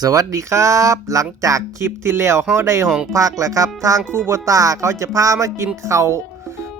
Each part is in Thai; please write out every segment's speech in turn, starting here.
สวัสดีครับ หลังจากคลิปที่แล้วเฮาได้ห้องพักแล้วครับ ทางครูโบตาเขาจะพามากินเขา่าว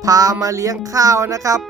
พามาเลี้ยงข้าวนะครับ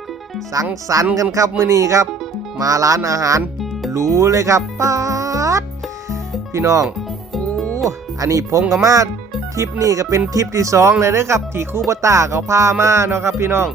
สังสรรค์กันครับมื้อนี้ครับ มาร้านอาหารหรูเลยครับป๊าดพี่น้องโอ้อันนี้ผมกับมาทริปนี้ก็เป็นทริปที่สองเลยนะครับ ที่ครูโบตาเขาพามาเนาะครับ พี่น้อง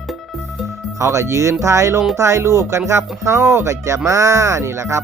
เขาก็ยืนถ่ายลงถ่ายรูปกันครับเฮาก็จะมานี่แหละครับ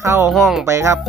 เข้าห้องไปครับ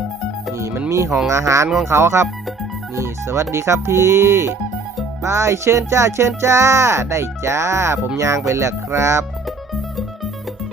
นี่มันมีห้องอาหารของเขาครับ นี่สวัสดีครับพี่ไปเชิญจ้าเชิญจ้า ได้จ้า ผมย่างไปแล้วครับ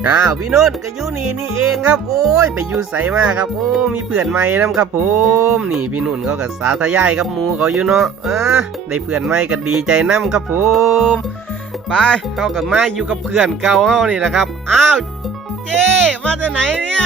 อ้าวพี่นุ่นก็อยู่นี่นี่เองครับ โอ้ยไปอยู่ใสมากครับ โอ้มีเพื่อนใหม่นํครับผมนี่พี่นุ่นเขากับสาธยายกับมูเขาอยู่เนาะอะได้เพื่อนใหม่ก็ดีใจนํครับผมไปเขากับมาอยู่กับเพื่อนเก่าเขานี่แหละครับอ้าว เจ้มาจากไหนเนี่ย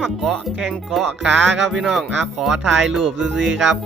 มาเกาะแข้งเกาะขาครับพี่น้องอะขอถ่ายรูปซื้อครับ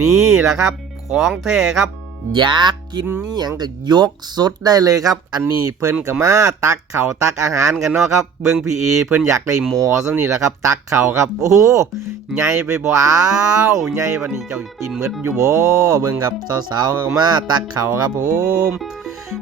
นี่แหละครับ ของแท้ครับ อยากกินนี่อย่างก็ยกสดได้เลยครับ อันนี้เพิ่นก็มาตักเข่าตักอาหารกันเนาะครับ เบิ้งพีเอเพิ่นอยากได้หมอซะนี่แหละครับ ตักเข่าครับ โอ้โหใหญ่ไปบ่อ้าวใหญ่วันนี้เจ้ากินหมดอยู่บ่เบิ้งครับสาวๆก็มาตักเข่าครับผม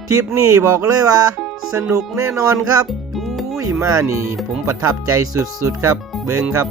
ทริปนี้บอกเลยว่า สนุกแน่นอนครับ ยมานี่ ผมประทับใจสุดๆครับเบิงครับ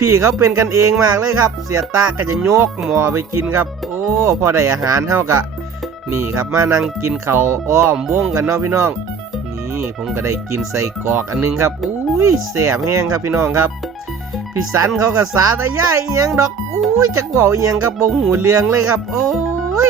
พี่ๆเขาเป็นกันเองมากเลยครับ เสียตาก็จะโยกหมอไปกินครับ โอ้พอได้อาหารเท่ากับนี่ครับมานั่งกินเขาอ้อมวงกันเนาะพี่น้อง นี่ผมก็ได้กินใส่กอกอันนึงครับอุ้ยแสบแห้งครับพี่น้องครับพี่สันเขาก็สาตายายอียังดอกอุ้ยจักเว่าอียังครับบ่หูเรื่องเลยครับ โอ้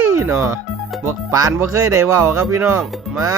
ยเนาะบวกปานบ่เคยได้ว้าครับพี่น้องมา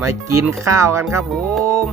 มากินข้าวกันครับผม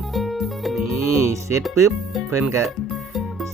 นี่เสร็จปุ๊บเพื่อนก็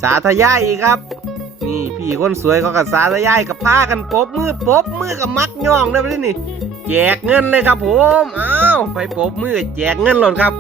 สาธยายอีกครับ นี่พี่คนสวยเขาก็สาธยายกับผ้ากันปบมือปบมือกับมักย่องได้ไหมนี่แจกเงินเลยครับผมอ้าวไปปบมือแจกเงินหล่นครับ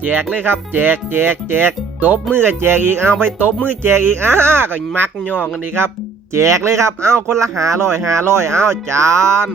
แจกเลยครับแจกแจกแจกตบมือกับแจกอีกเอาไปตบมือแจกอีกอ้าก็มักย่องกันดีครับ แจกเลยครับ เอาคนละหาร้อยหาร้อยเอาจาน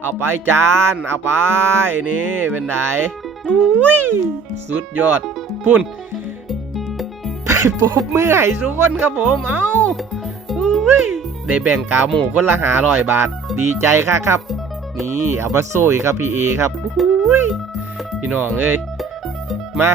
เอาไปจาน เอาไป นี่เป็นไงอุ้ยสุดยอด พุ่นไปปรบมือให้สุกคนครับผม เอาอุ้ยได้แบ่งกาหมูคนละหาร้อยบาท ดีใจค่ะครับ นี่เอามาโซ่อีกครับพี่เอครับอุ้ยพี่น้องเอ้ย มา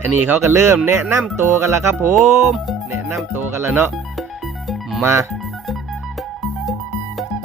อันนี้เขาก็เริ่มแนะนำตัวกันแล้วครับผม แนะนำตัวกันแล้วเนาะ มา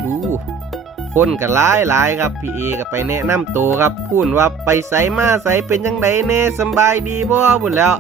ดู คนก็หลายหลายครับพี่เอก็ไปแนะนำตัวครับพูดว่าไปใสมาใสเป็นยังไงแน่สบายดีบ่บุญแล้ว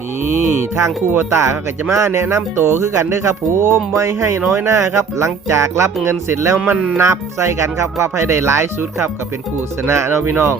นี่ทางครูตาเขาก็จะมาแนะนำตัวคือกันเด้อครับผมไม่ให้น้อยหน้าครับ หลังจากรับเงินเสร็จแล้วมันนับใส่กันครับว่าใครได้หลายสุดครับก็เป็นผู้ชนะเนาะพี่น้อง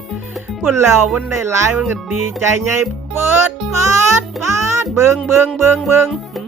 พูดแล้วมันได้หลายมันก็ดีใจไงเปิดเปิดเปิดเบิงเบิงเบิงเบิงอื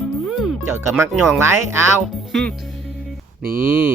มเจ้าก็มักย่องหลายเอา นี่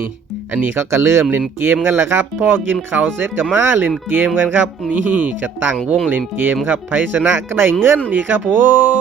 อันนี้เขาก็เริ่มเล่นเกมกันแล้วครับ พ่อกินข้าวเสร็จก็มาเล่นเกมกันครับ นี่ก็ตั้งวงเล่นเกมครับไพชนะก็ได้เงินอีกครับผ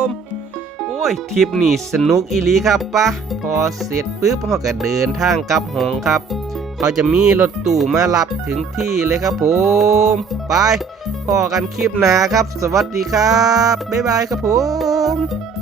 ม โอ้ยทริปนี้สนุกอีหลีครับปะพอเสร็จปุ๊บเขาก็เดินทางกลับห้องครับเขาจะมีรถตู้มารับถึงที่เลยครับผม ไปพอกันคลิปหน้าครับ สวัสดีครับ บ๊ายบายครับผม